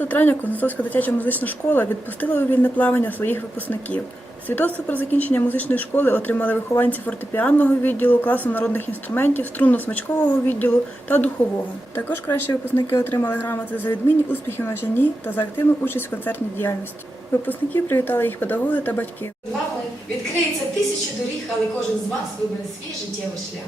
навчання Кузнецовська дитяча музична школа відпустила у вільне плавання своїх випускників. Свідоцтво про закінчення музичної школи отримали вихованці фортепіанного відділу, класу народних інструментів, струнно-смичкового відділу та духового. Також кращі випускники отримали грамоти за відмінні успіхи в навчанні та за активну участь в концертній діяльності. Випускників привітали їх педагоги та батьки. З вами відкриється тисячі доріг, але кожен з вас вибере свій життєвий шлях.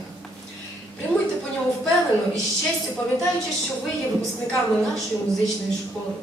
Прямуйте по ньому впевнено і з честю, пам'ятаючи, що ви є випускниками нашої музичної школи.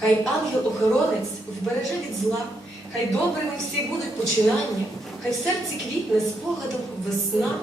Хай ангел-охоронець вбереже від зла, хай добрими всі будуть починання, хай в серці квітне спогадом весна,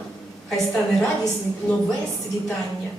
хай стане радісним нове світання.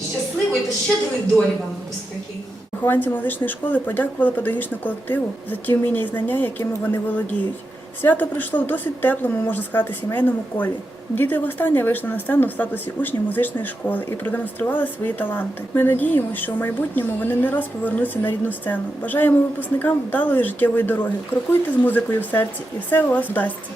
Щасливої та щедрої долі вам, випускники! Вихованці музичної школи подякували педагогічному колективу за ті вміння і знання, якими вони володіють. Свято прийшло в досить теплому, можна сказати, сімейному колі. Діти востаннє вийшли на сцену в статусі учнів музичної школи і продемонстрували свої таланти. Ми надіємося, що в майбутньому вони не раз повернуться на рідну сцену. Бажаємо випускникам вдалої життєвої дороги. Крокуйте з музикою в серці, і все у вас вдасться.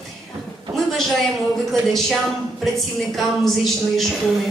Ми бажаємо викладачам, працівникам музичної школи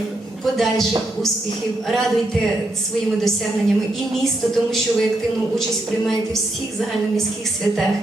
подальших успіхів. Радуйте своїми досягненнями і місто, тому що ви активну участь приймаєте в всіх загальноміських святах.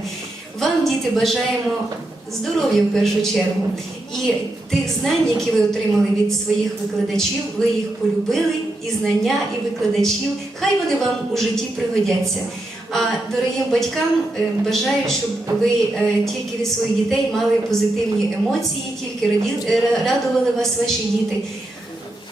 Вам, діти, бажаємо здоров'я в першу чергу і тих знань, які ви отримали від своїх викладачів, ви їх полюбили, і знання, і викладачів. Хай вони вам у житті пригодяться. А дорогим батькам е, бажаю, щоб ви е, тільки від своїх дітей мали позитивні емоції, тільки е, радували вас ваші діти.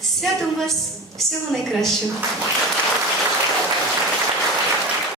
Святом вас всього найкращого.